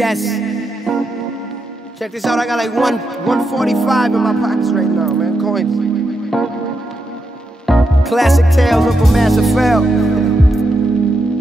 yes. Check this out, I got like one 145 in my pockets right now, man. Coins. Classic tales of a massive fail.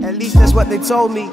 At least that's what they told me.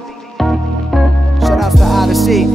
Shout outs to Oddisee.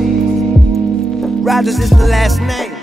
Rogers is the last name.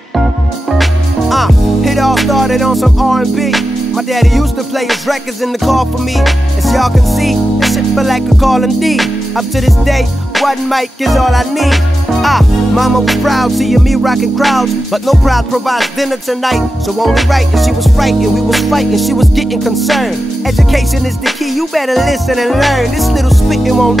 Uh, it all started on some R&B. My daddy used to play his records in the car for me. As y'all can see, that shit feel like a call D. Up to this day, one mic is all I need. Ah, mama was proud seeing me rocking crowds, but no crowd provides dinner tonight. So only right, and she was frightened, we was fighting, she was getting concerned. Education is the key, you better listen and learn. This little spitting won't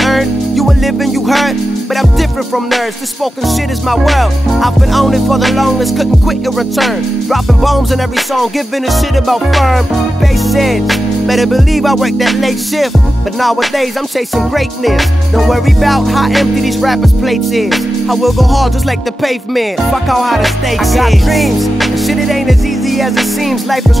earn. You a living, you hurt. But I'm different from nerds. This spoken shit is my world. I've been on it for the longest, couldn't quit in return. Dropping bombs in every song, giving a shit about firm. Bass heads. Better believe I work that late shift. But nowadays I'm chasing greatness. Don't worry about how empty these rappers' plates is. I will go hard just like the pavement. Fuck how high the stakes I got is. dreams. And shit, it ain't as easy as it seems. Life is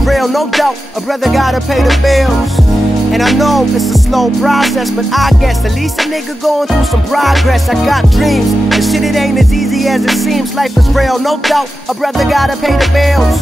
real, no doubt. A brother gotta pay the bills. And I know it's a slow process, but I guess at least a nigga going through some progress. I got dreams, and shit, it ain't as easy as it seems. Life is real, no doubt. A brother gotta pay the bills.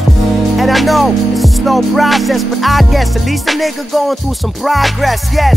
And I know it's a slow process, but I guess at least a nigga going through some progress, yes.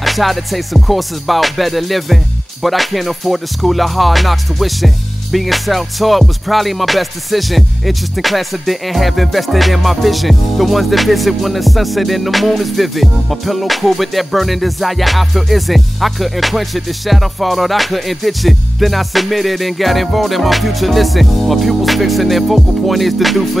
I tried to take some courses about better living, but I can't afford the school of hard knocks tuition. Being self-taught was probably my best decision. Interest in class I didn't have invested in my vision. The ones that visit when the sunset and the moon is vivid. My pillow cool, but that burning desire I feel isn't. I couldn't quench it, the shadow followed, I couldn't ditch it. Then I submitted and got involved in my future. Listen, my pupils fixing their focal point is to do for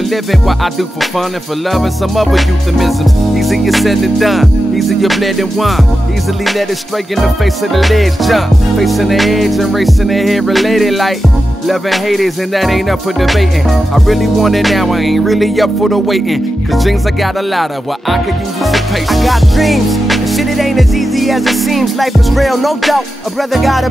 living what I do for fun and for love and some other euphemisms. Easier said than done, easier bled than wine. Easily led it straight in the face of the ledge, jump. Facing the edge and racing ahead related like. Loving haters, and that ain't up for debating. I really want it now, I ain't really up for the waiting. Cause dreams I got a lot of, what I could use is some patience. I got dreams, and shit, it ain't as easy as it seems. Life is real, no doubt. A brother gotta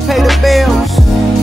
pay the bills.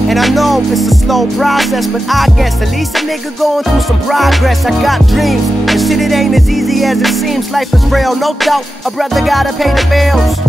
And I know it's a slow process, but I guess at least a nigga going through some progress. I got dreams, and shit, it ain't as easy as it seems. Life is real, no doubt. A brother gotta pay the bills.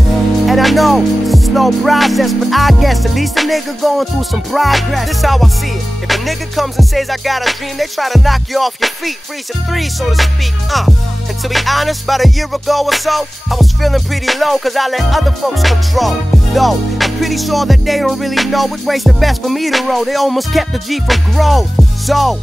And I know it's a slow process, but I guess at least a nigga going through some progress. This how I see it. If a nigga comes and says I got a dream, they try to knock you off your feet, freeze a three, so to speak. Uh. And to be honest, about a year ago or so, I was feeling pretty low, cause I let other folks control. Though, I'm pretty sure that they don't really know which way's the best for me to roll. They almost kept the G from growth. So,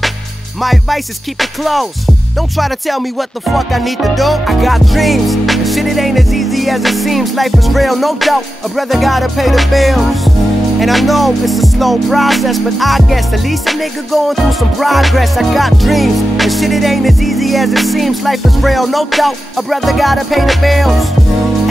my advice is keep it close. Don't try to tell me what the fuck I need to do. I got dreams, and shit, it ain't as easy as it seems. Life is real, no doubt. A brother gotta pay the bills. And I know it's a slow process, but I guess at least a nigga going through some progress. I got dreams, and shit, it ain't as easy as it seems. Life is real, no doubt. A brother gotta pay the bills.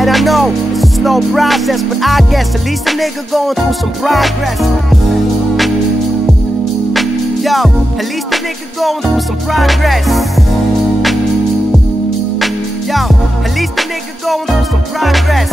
And I know it's a slow process, but I guess at least a nigga going through some progress. Yo, at least a nigga going through some progress. Yo, at least the nigga going through some progress.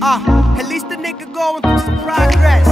Ah, uh, at least the nigga going through some progress.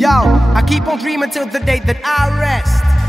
Yo, I keep on dreaming till the day that I rest.